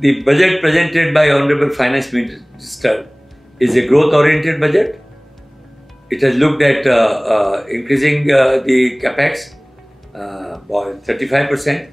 the budget presented by Honorable Finance Minister is a growth-oriented budget. It has looked at uh, uh, increasing uh, the capex uh, by 35%.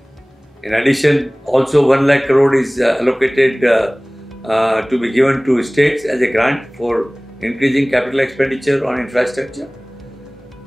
In addition, also 1 lakh crore is uh, allocated uh, to be given to states as a grant for increasing capital expenditure on infrastructure.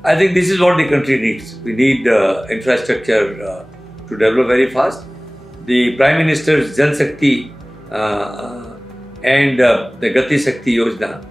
I think this is what the country needs. We need infrastructure to develop very fast. The Prime Minister's Jal Shakti uh, uh, and uh, the Gati Shakti Yojana,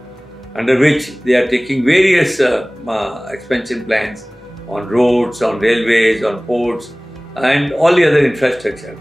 under which they are taking various uh, expansion plans on roads, on railways, on ports, and all the other infrastructure.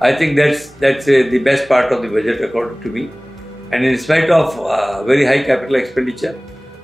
I think that's that's uh, the best part of the budget according to me. And in spite of uh, very high capital expenditure,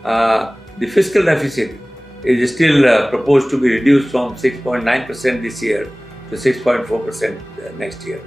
the fiscal deficit is still proposed to be reduced from 6.9% this year to 6.4% next year.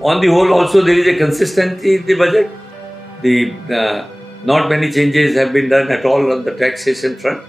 On the whole, also there is a consistency in the budget. The uh, not many changes have been done at all on the taxation front,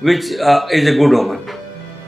which uh, is a good omen.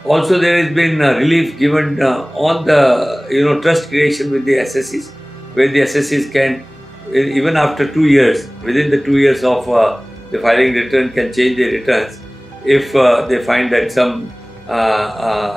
Also, there has been uh, relief given uh, on the you know trust creation with the assessees, where the assessees can even after two years, within the two years of uh, the filing return, can change their returns if uh, they find that some uh, uh,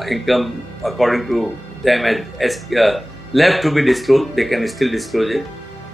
income according to them as, as uh, left to be disclosed, they can still disclose it.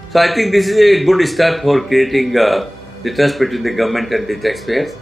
So I think this is a good step for creating uh, the trust between the government and the taxpayers.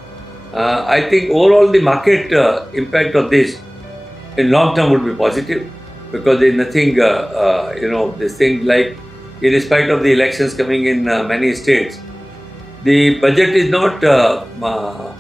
Uh, I think overall the market uh, impact of this in long term would be positive because there is nothing, uh, uh, you know, this thing like in spite of the elections coming in uh, many states, the budget is not uh,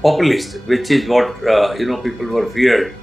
populist, which is what uh, you know people were feared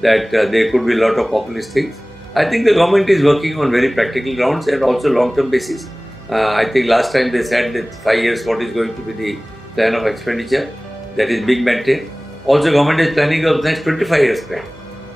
that uh, there could be a lot of populist things. I think the government is working on very practical grounds and also long-term basis. I think last time they said that five years what is going to be the plan of expenditure that is being maintained. Also, government is planning of next 25 years plan,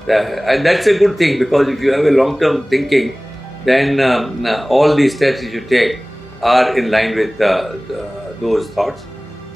Uh, and that's a good thing because if you have a long-term thinking, then um, all these steps you take are in line with uh, those thoughts.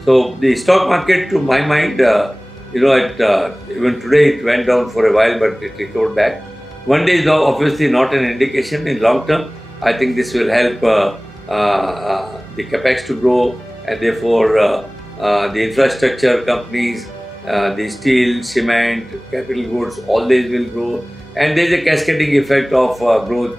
So the stock market, to my mind, uh, you know, it, uh, even today it went down for a while, but it recovered back. One day is obviously not an indication. In long term, I think this will help uh, uh, uh, the capex to grow, and therefore the infrastructure companies, the steel, cement, capital goods, all these will grow, and there is a cascading effect of growth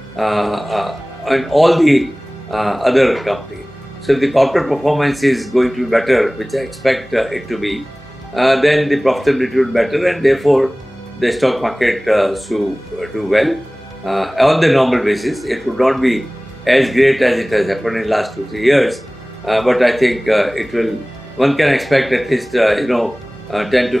on all the other company. So if the corporate performance is going to be better, which I expect uh, it to be, uh, then the profitability will be better, and therefore the stock market uh, should uh, do well uh, on the normal basis. It would not be as great as it has happened in the last two three years, uh, but I think uh, it will. One can expect at least uh, you know uh, 10 to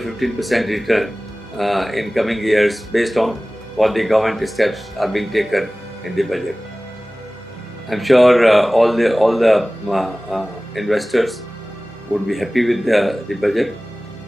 15 percent return uh, in coming years based on what the government steps are being taken in the budget. I'm sure uh, all the all the uh, uh, investors would be happy with the, the budget.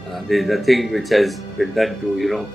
Uh, there is nothing which has been done to you know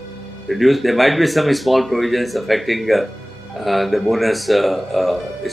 reduce. There might be some small provisions affecting uh, the bonus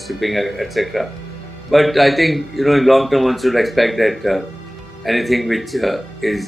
stripping, etc. But I think you know in long term one should expect that anything which is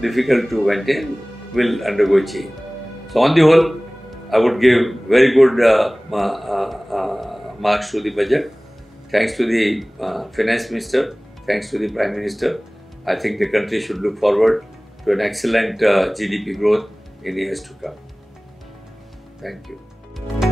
difficult to maintain will undergo change. So on the whole, I would give very good uh, uh, uh, marks to the budget. Thanks to the uh, finance minister, thanks to the prime minister. I think the country should look forward to an excellent uh, GDP growth in years to come. Thank you.